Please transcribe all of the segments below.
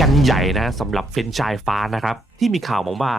กันใหญ่นะสำหรับเฟนชายฟ้านะครับ ที่มีข่าวมาว่า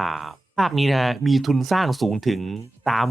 ภาคนี้นะมีทุนสร้างสูงถึง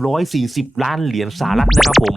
340 ล้านเหรียญสหรัฐนะครับผม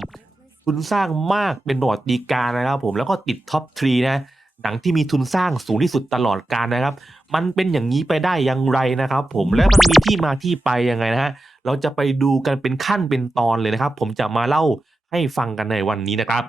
ทุนสร้างมากเป็นประวัติการนะครับผมแล้วก็ติดท็อปทรีนะหนังที่มีทุนสร้างสูงที่สุดตลอดกาลนะครับ มันเป็นอย่างนี้ไปได้อย่างไรนะครับ ผมและมันมีที่มาที่ไปยังไงนะฮะเราจะไปดูกันเป็นขั้นเป็นตอนเลยนะครับ ผมจะมาเล่าให้ฟังกันในวันนี้นะครับ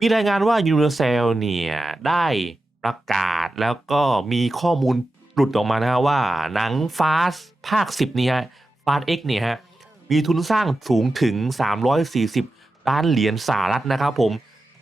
มีรายงานว่า Universal เนี่ยได้ ประกาศแล้วก็มีข้อมูลหลุดออกมานะฮะว่าหนัง Fast ภาค 10 นี่ฮะ Fast X เนี่ยฮะมีทุนสร้างสูงถึง 340 ล้านเหรียญสหรัฐนะครับผม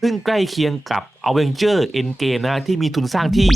ซึ่งใกล้เคียงกับ Avenger Endgame นะฮะที่มีทุนสร้างที่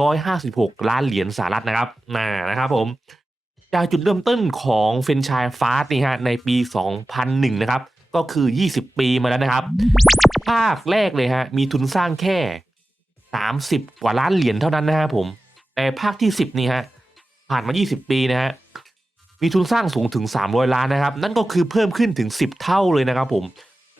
356 ล้านเหรียญสหรัฐนะครับน่นะครับผม จากจุดเริ่มต้นของเฟรนชายฟาสนี่ฮะในปี 2001 นะครับ ก็คือ 20 ปีมาแล้วนะครับ ภาคแรกเลยฮะมีทุนสร้างแค่ 30 กว่าล้านเหรียญเท่านั้นนะฮะผมแต่ภาคที่ 10 นี่ฮะผ่านมา 20 ปีนะฮะมีทุนสร้างสูงถึง 300 ล้านนะครับ นั่นก็คือเพิ่มขึ้นถึง 10 เท่าเลยนะครับผม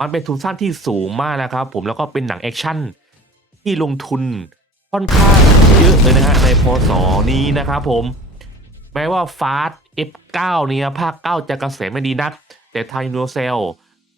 มันเป็นทุนสร้างที่สูงมากนะครับผมแล้วก็เป็นหนังแอคชั่นที่ลงทุนค่อนข้างเยอะเลยนะฮะในพศนี้นะครับผมแม้ว่าฟาส F9 เนี่ยภาค 9 จะกระแสไม่ดีนัก แต่ทางยูโนเซล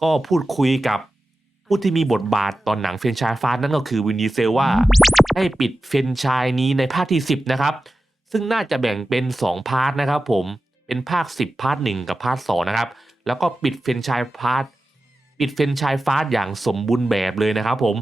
ก็พูดคุยกับ ผู้ที่มีบทบาทตอนหนังเฟรนชายฟาสนั่นก็คือวินดีเซลว่า ให้ปิดเฟรนชายนี้ในภาคที่ 10 นะครับ ซึ่งน่าจะแบ่งเป็น 2 พาร์ทนะครับผมเป็นภาค 10 พาร์ท1กับพาร์ท2นะครับ แล้วก็ปิดเฟรนชายพาร์ทปิดเฟรนชายฟาสอย่างสมบูรณ์แบบเลยนะครับผม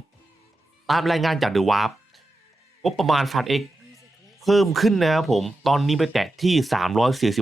ตามรายงานจากเดอะวาร์ปงบประมาณฟาสเอ็กเพิ่มขึ้นนะครับผม ตอนนี้ไปแตะที่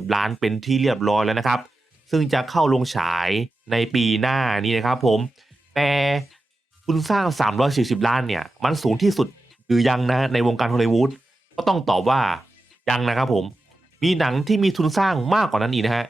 340 ล้านเป็นที่เรียบร้อยแล้วนะครับ ซึ่งจะเข้าลงฉายในปีหน้านี้นะครับผม แต่คุณสร้าง 340 ล้านเนี่ย มันสูงที่สุดหรือยังนะในวงการฮอลลีวูดก็ต้องตอบว่ายังนะครับผม มีหนังที่มีทุนสร้างมากกว่านั้นอีกนะฮะ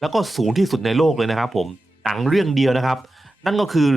แล้วก็สูงที่สุดในโลกเลยนะครับผมหนังเรื่องเดียวนะครับ นั่นก็คือ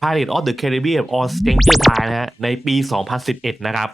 Pirates of the Caribbean or Stranger Tides นะฮะในปี 2011 นะครับ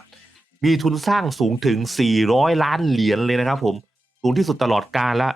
มีทุนสร้างสูงถึง 400 ล้านเหรียญเลยนะครับผม สูงที่สุดตลอดกาลละ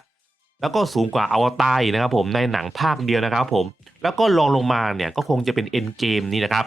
แล้วก็สูงกว่าอวตารนะครับผมในหนังภาคเดียวนะครับผมแล้วก็ลองลงมาเนี่ยก็คงจะเป็นเอ็นเกมนี่นะครับ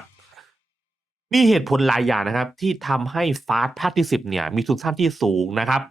มีเหตุผลหลายอย่างนะครับ ที่ทำให้ฟาสภาคที่ 10เนี่ยมีทุนสร้างที่สูงนะครับ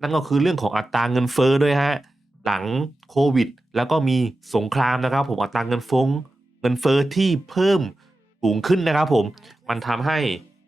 นั่นก็คือเรื่องของอัตราเงินเฟ้อด้วยฮะหลังโควิด แล้วก็มีสงครามนะครับ ผมอัตราเงินฟงเงินเฟ้อที่เพิ่มสูงขึ้นนะครับ ผมมันทำให้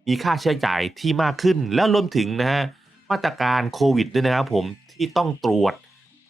มีค่าใช้จ่ายที่มากขึ้น แล้วรวมถึงนะฮะมาตรการโควิดด้วยนะครับ ผมที่ต้องตรวจ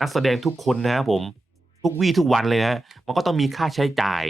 นักแสดงทุกคนนะครับผมทุกวี่ทุกวันเลยนะมันก็ต้องมีค่าใช้จ่าย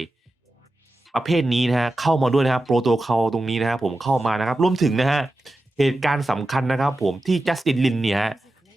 ประเภทนี้นะฮะเข้ามาด้วยนะครับโปรโตคอลตรงนี้นะครับผมเข้ามานะครับรวมถึงนะฮะเหตุการณ์สำคัญนะครับผมที่จัสตินลินเนี่ย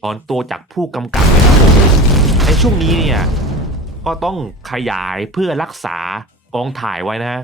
ถอนตัวจากผู้กำกับนะครับผมในช่วงนี้เนี่ยก็ต้องขยายเพื่อรักษากองถ่ายไว้นะฮะ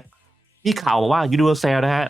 มีข่าวมาว่า Universal นะฮะ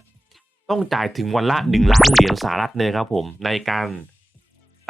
ต้องจ่ายถึงวันละ 1 ล้านเหรียญสหรัฐเลยครับผมในการ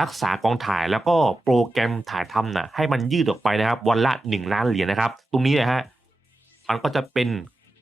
รักษากองถ่ายแล้วก็โปรแกรมถ่ายทำนะ่ะให้มันยืดออกไปนะครับ วันละ 1 ล้านเหรียญนะครับ ตรงนี้นะฮะมันก็จะเป็น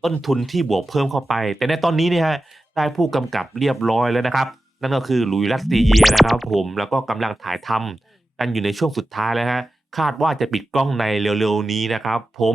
ต้นทุนที่บวกเพิ่มเข้าไป แต่ในตอนนี้เนี่ยฮะได้ผู้กำกับเรียบร้อยแล้วนะครับ นั่นก็คือลุยส์ลัสตีเยนะครับผมแล้วก็กำลังถ่ายทำกันอยู่ในช่วงสุดท้ายแล้วฮะคาดว่าจะปิดกล้องในเร็วๆนี้นะครับ ผม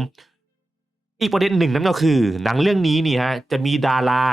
อีกประเด็นหนึ่งนั่นก็คือ หนังเรื่องนี้นี่ฮะจะมีดารา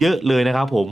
เยอะเลยนะครับผม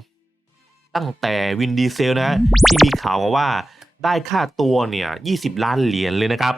ตั้งแต่วินดีเซลนะฮะที่มีข่าวมาว่าได้ค่าตัวเนี่ย 20 ล้านเหรียญเลยนะครับ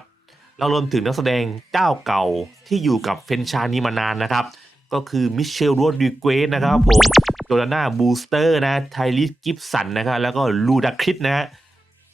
เรารวมถึงนักแสดงเจ้าเก่าที่อยู่กับเฟนชานี้มานานนะครับ ก็คือมิเชลโรดริเกสนะครับผมโจลาน่าบูสเตอร์นะไทลิสกิฟสันนะครับแล้วก็ลูดาคริสนะฮะ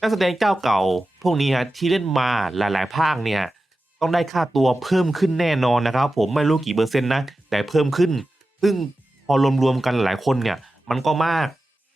นักแสดงเจ้าเก่า พวกนี้ฮะที่เล่นมาหลาย ๆ ภาคเนี่ยต้องได้ค่าตัวเพิ่มขึ้นแน่นอนนะครับ ผมไม่รู้กี่เปอร์เซ็นต์นะ แต่เพิ่มขึ้น ซึ่งพอรวมๆกันหลายคนเนี่ย มันก็มาก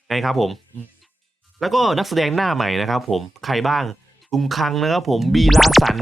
ไงครับผม แล้วก็นักแสดงหน้าใหม่นะครับผมใครบ้างตุงคังนะครับผมบีลาสัน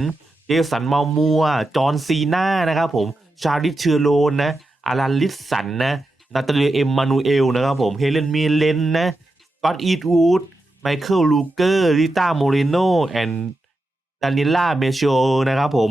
เจสันเมามัว จอห์นซีนานะครับผมชาริเชอโรนนะอารันลิสสันนะนาตาเลียเอ็มมานูเอลนะครับผมเฮเลนมีเลนนะก็อตอีทวูดไมเคิลลูเกอร์ริต้าโมเรโนแอนดานิล่าเมโชนะครับผม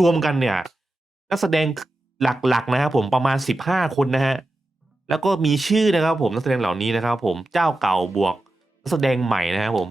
รวมๆกันเนี่ยนักแสดงหลักๆนะครับผมประมาณ 15 คนนะฮะ แล้วก็มีชื่อนะครับผมนักแสดงเหล่านี้นะครับ ผมเจ้าเก่าบวกนักแสดงใหม่นะครับผม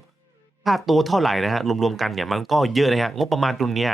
ค่าตัวเท่าไหร่นะฮะรวมๆกันเนี่ยมันก็เยอะนะฮะงบประมาณตรงเนี้ย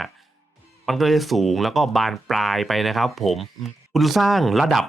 มันก็เลยสูงแล้วก็บานปลายไปนะครับ ผมคุณสร้างระดับ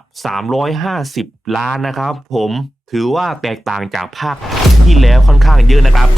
350 ล้านนะครับ ผมถือว่าแตกต่างจากภาคที่แล้วค่อนข้างเยอะนะครับ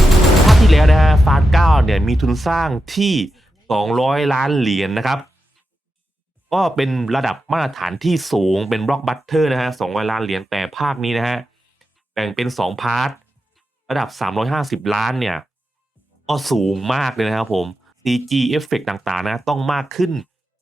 ภาคที่แล้วนะฮะฟาสเก้าเนี่ยมีทุนสร้างที่ 200 ล้านเหรียญนะครับ ก็เป็นระดับมาตรฐานที่สูงเป็นบล็อกบัตเตอร์นะฮะ200ล้านเหรียญแต่ภาคนี้นะฮะแบ่งเป็น 2 พาร์ทระดับ 350 ล้านเนี่ย ก็สูงมากเลยนะครับผม CG เอฟเฟกต่างๆ นะ ต้องมากขึ้น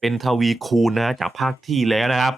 เป็นทวีคูณนะจากภาคที่แล้วนะครับ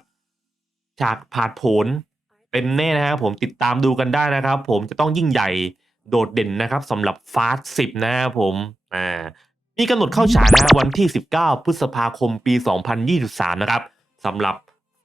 ฉากผาดโผนเป็นแน่นะครับผมติดตามดูกันได้นะครับ ผมจะต้องยิ่งใหญ่โดดเด่นนะครับสำหรับฟาสสิบนะครับผมอ่า มีกำหนดเข้าฉายนะฮะวันที่ 19 พฤษภาคมปี 2023 นะครับสำหรับ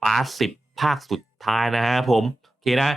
ฟาสสิบภาคสุดท้ายนะฮะผม โอเคนะ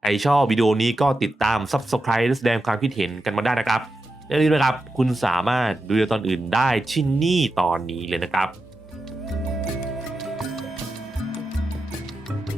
ใครชอบวิดีโอนี้ก็ติดตาม Subscribe และแสดงความคิดเห็นกันมาได้นะครับอย่าลืมนะครับ คุณสามารถดูตอนอื่นได้ที่นี่ตอนนี้เลยนะครับ